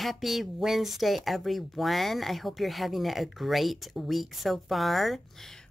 Happy Wednesday, everyone. I hope you're having a great week so far.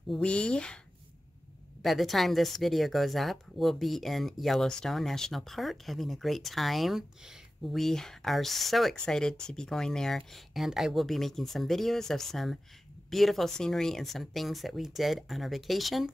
We, by the time this video goes up, will be in Yellowstone National Park having a great time. We are so excited to be going there, and I will be making some videos of some beautiful scenery and some things that we did on our vacation.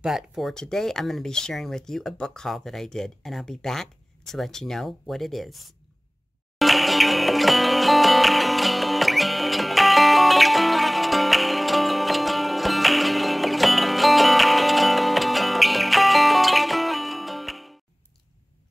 But for today, I'm going to be sharing with you a book haul that I did, and I'll be back to let you know what it is.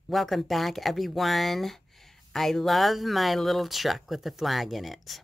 Welcome back, everyone. I love my little truck with the flag in it.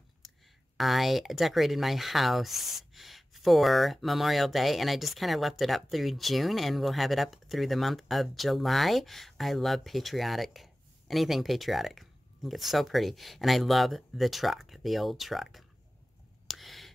I decorated my house for Memorial Day, and I just kind of left it up through June, and we'll have it up through the month of July. I love patriotic, anything patriotic. I think it's so pretty, and I love the truck, the old truck.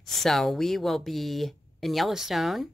So we will be in Yellowstone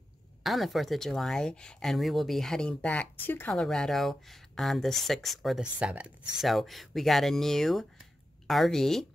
on the 4th of July, and we will be heading back to Colorado on the 6th or the 7th. So we got a new RV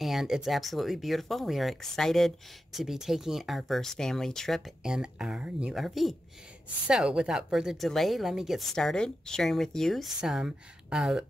and it's absolutely beautiful. We are excited to be taking our first family trip in our new RV. So without further delay, let me get started sharing with you some uh,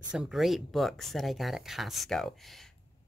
some great books that I got at Costco.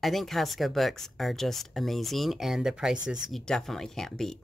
I think Costco books are just amazing and the prices you definitely can't beat.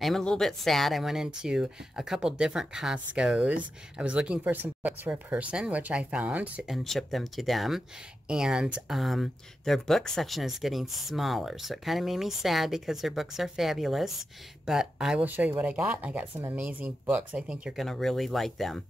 I am a little bit sad. I went into a couple different Costco's. I was looking for some books for a person, which I found and shipped them to them. And um, their book section is getting smaller. So it kind of made me sad because their books are fabulous. But I will show you what I got. I got some amazing books. I think you're going to really like them.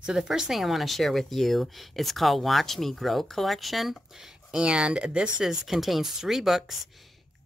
So the first thing I want to share with you is called Watch Me Grow Collection. And this is contains three books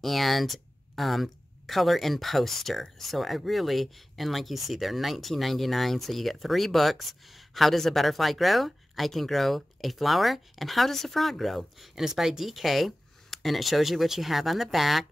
and um, color and poster. So I really, and like you see, they're $19.99. So you get three books. How does a butterfly grow? I can grow a flower. And how does a frog grow? And it's by DK. And it shows you what you have on the back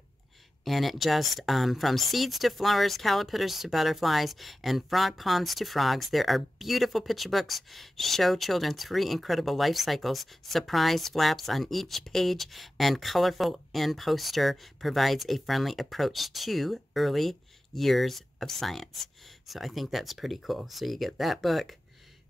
and it just um, from seeds to flowers caterpillars to butterflies and frog ponds to frogs. There are beautiful picture books show children three incredible life cycles surprise flaps on each page and colorful end poster provides a friendly approach to early years of science. So i think that's pretty cool. So you get that book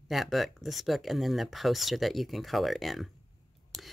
that book this book and then the poster that you can color in.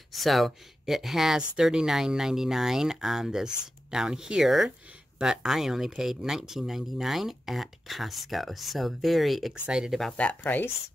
So it has $39.99 on this down here, but I only paid $19.99 at Costco. So very excited about that price.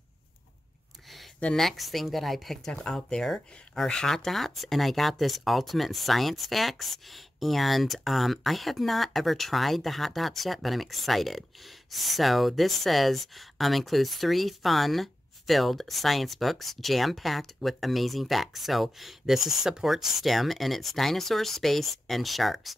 The next thing that I picked up out there are hot dots, and I got this Ultimate Science Facts, and um, I have not ever tried the hot dots yet, but I'm excited. So this says um, includes three fun filled science books jam-packed with amazing facts. So this is supports STEM and it's dinosaurs, space, and sharks,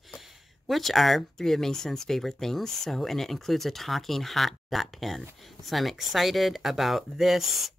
which are three of Mason's favorite things. So, and it includes a talking hot dot pen. So I'm excited about this.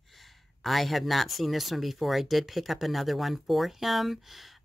I have not seen this one before. I did pick up another one for him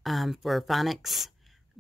um, for phonics,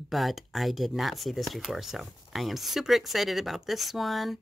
but I did not see this before. So I am super excited about this one.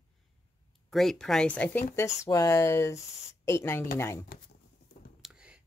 Great price. I think this was $8.99.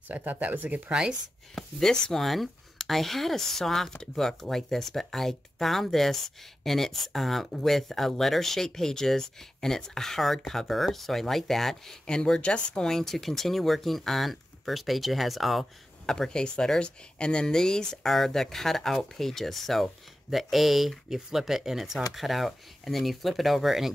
So I thought that was a good price. This one, I had a soft book like this, but I found this and it's uh, with a letter shaped pages and it's a hardcover. So I like that. And we're just going to continue working on first page. It has all uppercase letters. And then these are the cut out pages. So the A, you flip it and it's all cut out. And then you flip it over and it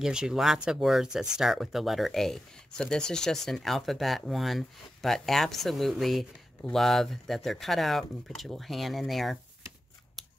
gives you lots of words that start with the letter A. So this is just an alphabet one, but absolutely love that they're cut out. And you put your little hand in there.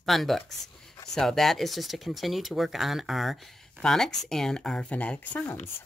Fun books. So that is just to continue to work on our phonics and our phonetic sounds.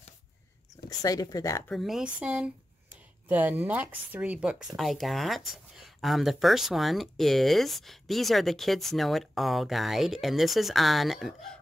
So excited for that for Mason. The next three books I got um, the first one is, these are the Kids Know It All guide, and this is on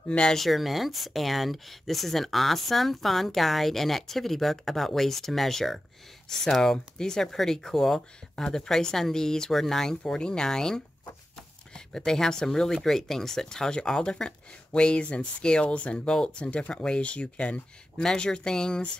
measurements, and this is an awesome, fun guide and activity book about ways to measure. So these are pretty cool. Uh, the price on these were $9.49, but they have some really great things that tells you all different ways and scales and volts and different ways you can measure things.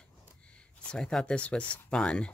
So I thought this was fun.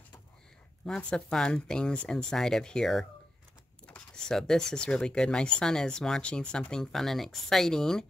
Lots of fun things inside of here. So this is really good. My son is watching something fun and exciting.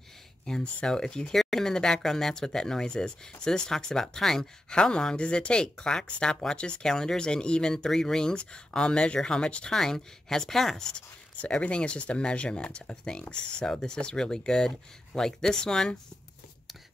And so if you hear him in the background, that's what that noise is. So this talks about time. How long does it take? Clocks, stopwatches, calendars, and even three rings all measure how much time has passed. So everything is just a measurement of things. So this is really good. Like this one.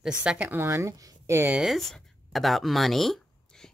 The second one is about money.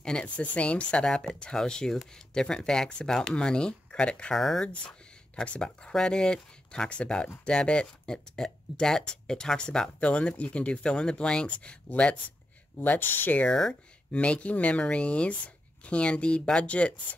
And it's the same setup. It tells you different facts about money, credit cards, talks about credit, talks about debit, it, uh, debt. It talks about fill in the, you can do fill in the blanks. Let's, let's share, making memories, candy, budgets,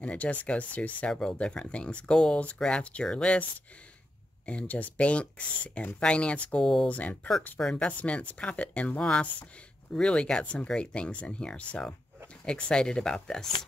and it just goes through several different things. Goals, graft your list, and just banks and finance goals and perks for investments, profit and loss. Really got some great things in here. So excited about this.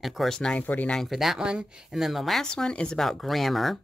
And of course, 9.49 for that one. And then the last one is about grammar.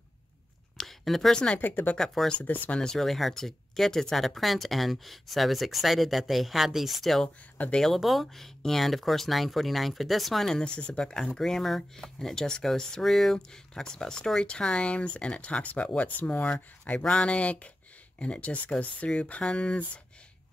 And the person I picked the book up for said this one is really hard to get. It's out of print. And so I was excited that they had these still available. And of course, 9.49 for this one. And this is a book on grammar. And it just goes through, talks about story times, and it talks about what's more ironic. And it just goes through puns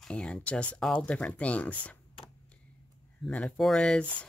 and just all different things. Metaphors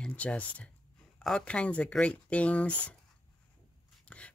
and just all kinds of great things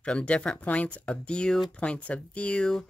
from different points of view, points of view,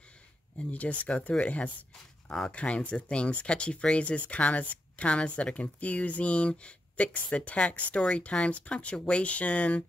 and you just go through it. It has all kinds of things, catchy phrases, commas, commas that are confusing, fix the text, story times, punctuation,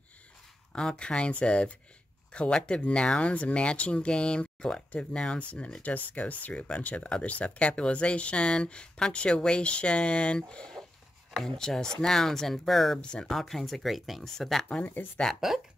all kinds of collective nouns, matching game, collective nouns, and then it just goes through a bunch of other stuff. Capitalization, punctuation, and just nouns and verbs and all kinds of great things. So that one is that book.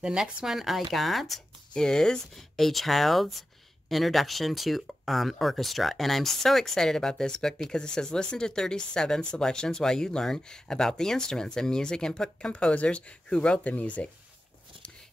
The next one I got is A Child's Introduction to um, Orchestra. And I'm so excited about this book because it says, listen to 37 selections while you learn about the instruments and music and composers who wrote the music.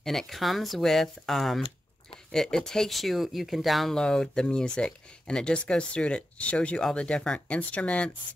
And it comes with, um, it, it takes you, you can download the music and it just goes through and it shows you all the different instruments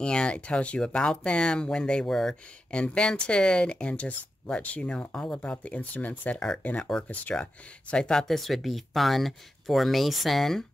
and it tells you about them, when they were invented, and just lets you know all about the instruments that are in an orchestra. So I thought this would be fun for Mason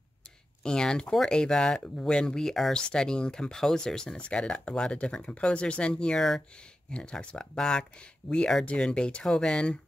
and for Ava when we are studying composers. And it's got a, lot of different composers in here. And it talks about Bach. We are doing Beethoven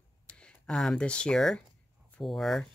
um, this year for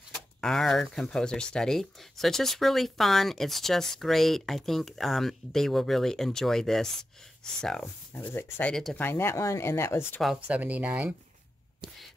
our composer study. So it's just really fun. It's just great. I think um, they will really enjoy this. So I was excited to find that one, and that was twelve seventy nine.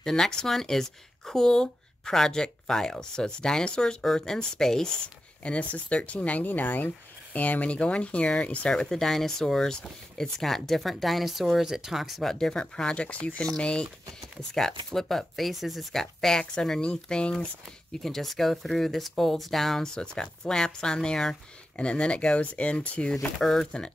The next one is Cool Project Files. So it's Dinosaurs, Earth, and Space, and this is thirteen ninety nine. And when you go in here, you start with the dinosaurs. It's got different dinosaurs. It talks about different projects you can make. It's got flip-up faces. It's got facts underneath things. You can just go through. This folds down, so it's got flaps on there. And then it goes into the earth, and it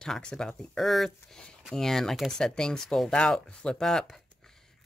talks about the earth. And like I said, things fold out, flip up,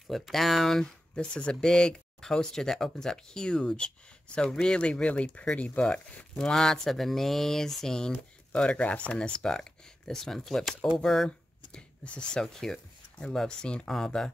flip down. This is a big poster that opens up huge. So really, really pretty book. Lots of amazing photographs in this book. This one flips over. This is so cute. I love seeing all the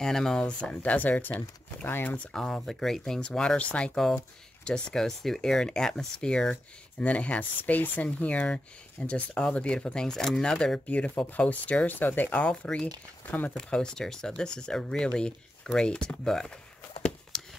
animals and deserts and biomes, all the great things. Water cycle just goes through air and atmosphere. And then it has space in here and just all the beautiful things. Another beautiful poster. So they all three come with a poster. So this is a really great book.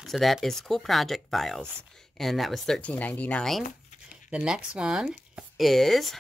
So that is Cool Project Files. And that was $13.99. The next one is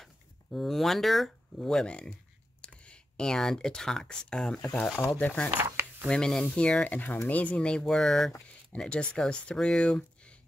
Wonder Woman. And it talks um, about all different women in here and how amazing they were. And it just goes through.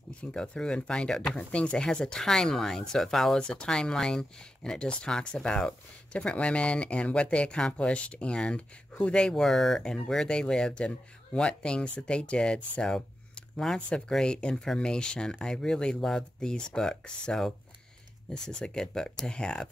You can go through and find out different things. It has a timeline, so it follows a timeline, and it just talks about different women and what they accomplished and who they were and where they lived and what things that they did. So lots of great information. I really love these books. So this is a good book to have.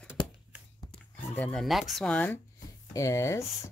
And then the next one is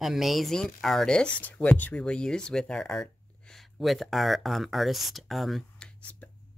Amazing Artist, which we will use with our art, with our um, artist, um,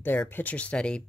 their picture study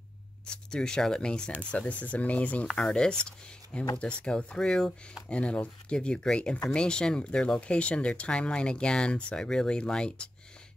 through Charlotte Mason. So this is Amazing Artist. and we'll just go through and it'll give you great information, their location, their timeline again. So I really liked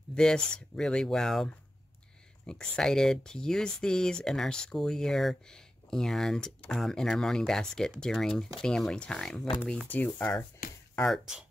this really well. Excited to use these in our school year and um, in our morning basket during family time when we do our art.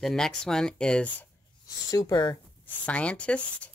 The next one is Super Scientist.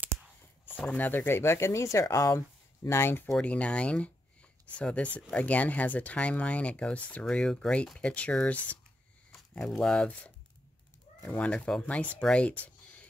So another great book. And these are all $9.49. So this, again, has a timeline. It goes through. Great pictures. I love. They're wonderful. Nice, bright.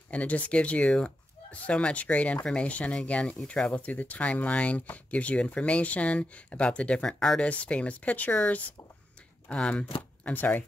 And it just gives you so much great information. Again, you travel through the timeline. Gives you information about the different artists, famous pictures. Um, I'm sorry.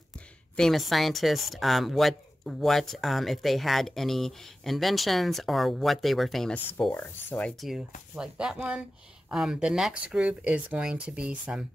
Famous scientists. Um, what what um, if they had any inventions or what they were famous for. So I do like that one. Um, the next group is going to be some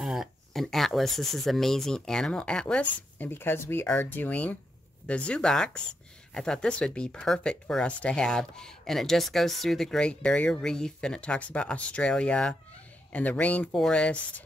uh, an atlas. This is Amazing Animal Atlas. And because we are doing the zoo box, I thought this would be perfect for us to have. And it just goes through the Great Barrier Reef and it talks about Australia and the rainforest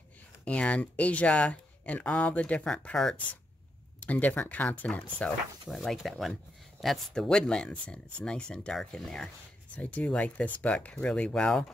and Asia and all the different parts and different continents. So, so I like that one. That's the woodlands, and it's nice and dark in there. So I do like this book really well.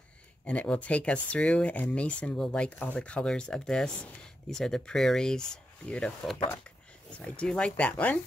And it will take us through, and Mason will like all the colors of this. These are the prairies. Beautiful book. So I do like that one.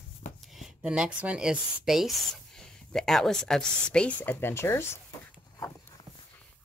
The next one is Space, the Atlas of Space Adventures.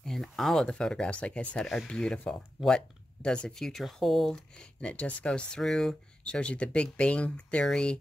And all of the photographs, like I said, are beautiful. What does the future hold? And it just goes through Shows you the Big Bang Theory.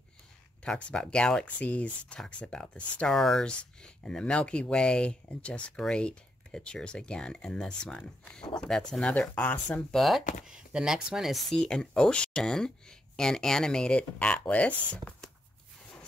Talks about galaxies. Talks about the stars and the Milky Way. And just great pictures again in this one. So that's another awesome book. The next one is Sea and Ocean, an animated atlas.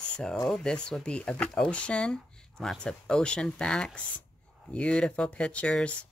So this would be of the ocean. Lots of ocean facts. Beautiful pictures.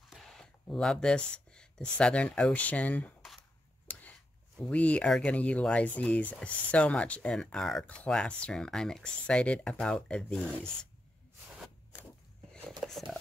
Love this. The Southern Ocean we are going to utilize these so much in our classroom. I'm excited about these. So,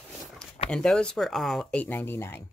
and those were all $8.99.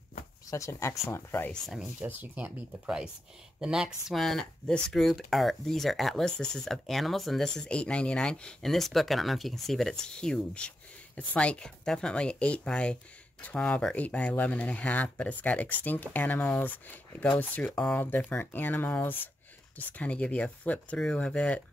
Such an excellent price. I mean, just you can't beat the price. The next one, this group are these are Atlas. This is of animals, and this is $8.99. And this book, I don't know if you can see, but it's huge. It's like definitely 8 by 12 or 8 by 11 and a half, but it's got extinct animals. It goes through all different animals. Just kind of give you a flip through of it.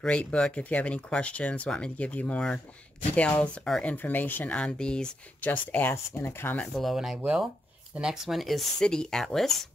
Great book. If you have any questions, want me to give you more details or information on these, just ask in a comment below and I will. The next one is City Atlas.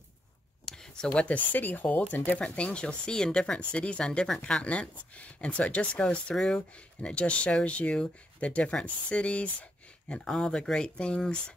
So what the city holds and different things you'll see in different cities on different continents. And so it just goes through and it just shows you the different cities and all the great things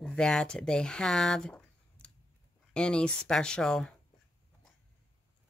that they have. Any special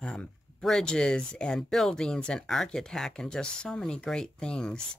um, bridges and buildings and architect and just so many great things.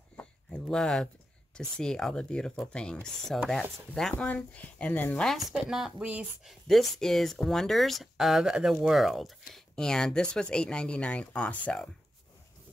I love to see all the beautiful things. So that's that one. And then last but not least, this is Wonders of the World. And this was $8.99 also.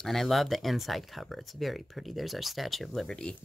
And I love the inside cover. It's very pretty. There's our Statue of Liberty.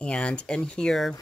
And in here,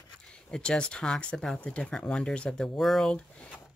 it just talks about the different wonders of the world.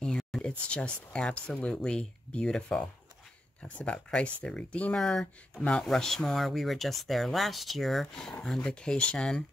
And it's just absolutely beautiful. Talks about Christ the Redeemer, Mount Rushmore. We were just there last year on vacation.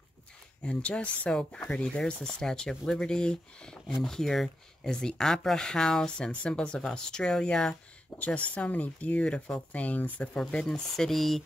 And just so pretty. There's the Statue of Liberty. And here is the Opera House and symbols of Australia. Just so many beautiful things. The Forbidden City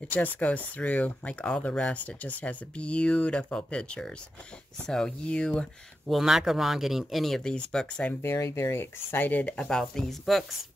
it just goes through like all the rest. It just has beautiful pictures. So you will not go wrong getting any of these books. I'm very, very excited about these books.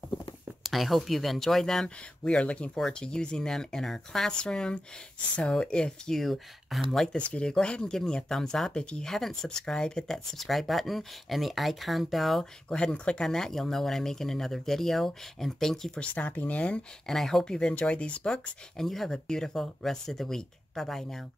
I hope you've enjoyed them. We are looking forward to using them in our classroom. So if you um, like this video, go ahead and give me a thumbs up. If you haven't subscribed, hit that subscribe button and the icon bell. Go ahead and click on that. You'll know when I'm making another video. And thank you for stopping in. And I hope you've enjoyed these books and you have a beautiful rest of the week. Bye-bye now.